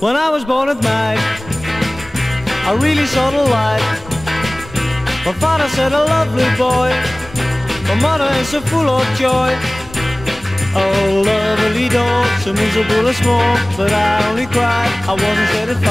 When I was born at night, I really saw the light. My father said, a lovely boy. My mother is so full of joy. Oh, lovely dog, so miserable and small, but I only cried, I wasn't satisfied.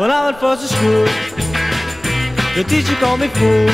When I went first to school, the teacher called me fool.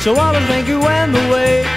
So I was thinking when the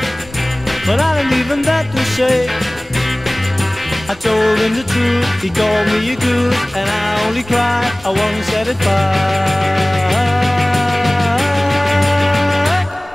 him the truth, he called me a good, and I only cried, I wasn't satisfied.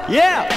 Yeah!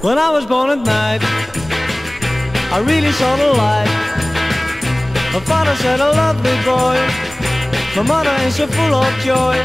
When I was born at night, I really saw the light. My father said, a lovely boy. My mother is so full of joy.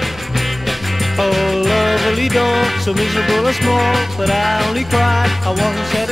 Oh, lovely dog, so miserable and small, but I only cried, I wasn't satisfied.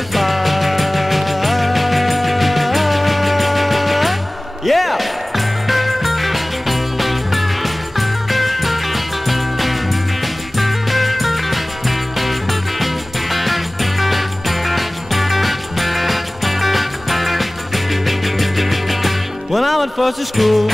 When first to school,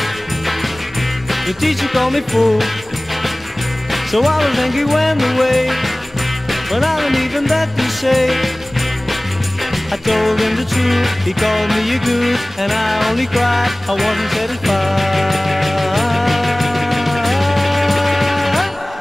the teacher called me fool. So I was angry when the way, but I don't even that to say. I told him the truth, he called me a goose, and I only cried, I wasn't satisfied.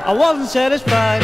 I wasn't satisfied.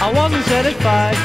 I wasn't satisfied.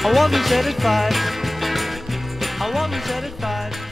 I wasn't satisfied. I wasn't satisfied.